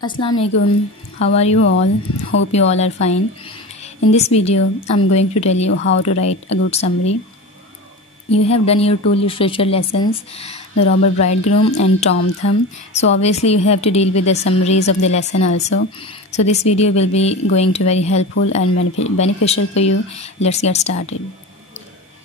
Assalamualaikum. How are you all? Hope you all are fine. In this video, I'm going to tell you how to write a good summary. You have done your two literature lessons, The Robber Bridegroom and Tom Thumb. So obviously you have to deal with the summaries of the lesson also. So this video will be going to very helpful and beneficial for you. Let's get started.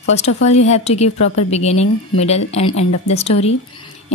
First of all, you have to give proper beginning, middle and end of the story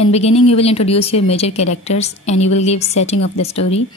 in beginning you will introduce your major characters and you will give setting of the story.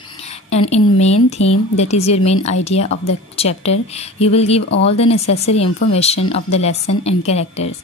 And in main theme that is your main idea of the chapter you will give all the necessary information of the lesson and characters.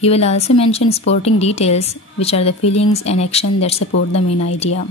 You will also mention sporting details which are the feelings and action that support the main idea.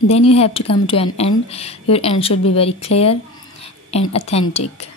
Then you have to come to an end. Your end should be very clear and authentic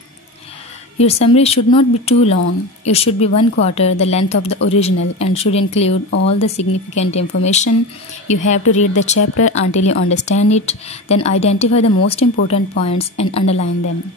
your summary should not be too long. It should be one quarter the length of the original and should include all the significant information. You have to read the chapter until you understand it, then identify the most important points and underline them.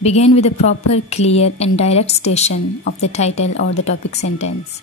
Begin with a proper, clear, and direct station of the title or the topic sentence.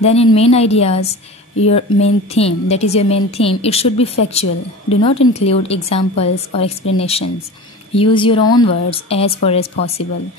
Then, in main ideas, your main theme, that is your main theme, it should be factual. Do not include examples or explanations. Use your own words as far as possible.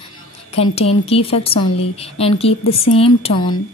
Contain key facts only and keep the same tone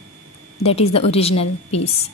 that is the original piece.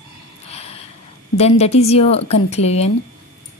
Then that is your conclusion.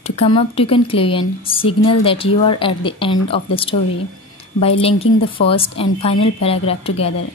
To come up to conclusion, signal that you are at the end of the story by linking the first and final paragraph together.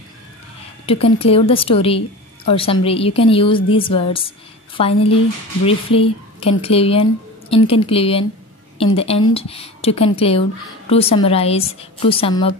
To conclude the story or summary, you can use these words finally, briefly, conclusion, in conclusion, in the end, to conclude, to summarize, to sum up,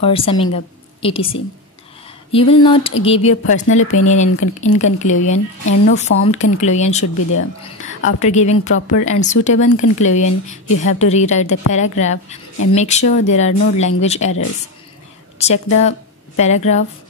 or summing up, etc. You will not give your personal opinion in, con- in conclusion, and no formed conclusion should be there. After giving proper and suitable conclusion, you have to rewrite the paragraph and make sure there are no language errors. Check the paragraph,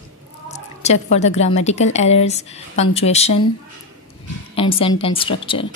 check for the grammatical errors, punctuation, and sentence structure.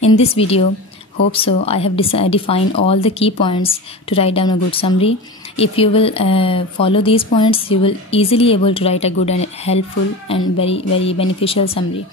In this video, Hope so. I have defined all the key points to write down a good summary. If you will uh, follow these points, you will easily able to write a good and helpful and very very beneficial summary.